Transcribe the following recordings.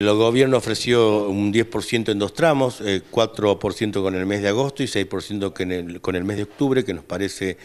El gobierno ofreció un 10% en dos tramos, 4% eh, con el mes de agosto y 6% con el, mes de octubre, que nos parece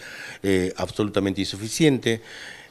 eh, absolutamente insuficiente.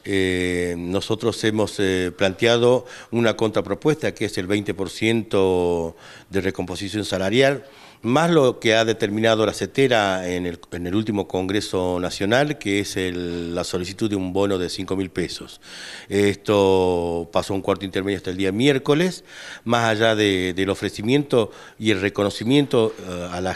Eh, nosotros hemos planteado una contrapropuesta que es el 20% de recomposición salarial más lo que ha determinado la CETERA en el, último Congreso Nacional, que es la solicitud de un bono de 5 mil pesos. Esto pasó un cuarto intermedio hasta el día miércoles, más allá del ofrecimiento y el reconocimiento eh, a la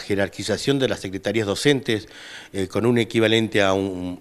jerarquización de las secretarías docentes eh, con un equivalente a,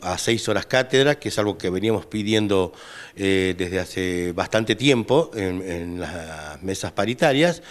a seis horas cátedra, que es algo que veníamos pidiendo eh, desde hace bastante tiempo en, las mesas paritarias,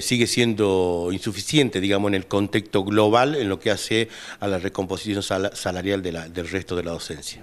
sigue siendo insuficiente, digamos, en el contexto global en lo que hace a la recomposición salarial del resto de la docencia.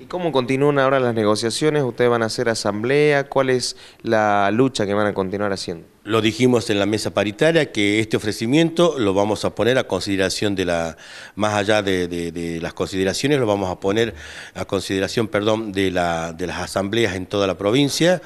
¿Y cómo continúan ahora las negociaciones? ¿Ustedes van a hacer asamblea? ¿Cuál es la lucha que van a continuar haciendo? Lo dijimos en la mesa paritaria que este ofrecimiento lo vamos a poner a consideración de la, más allá de, las consideraciones, lo vamos a poner a consideración, perdón, de, la, de las asambleas en toda la provincia.